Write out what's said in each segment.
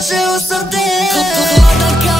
pushing with something.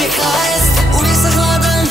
jest ulica hladem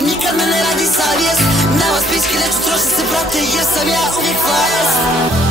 Nikad me ne radi savjest Na vas pički neću trošiti se brate jer sam ja uvijek vajest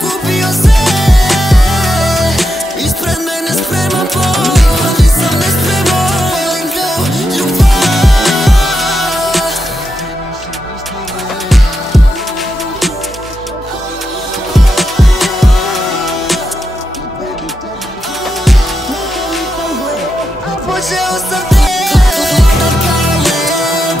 Počeo sam te Hladan kao led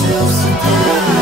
yourself some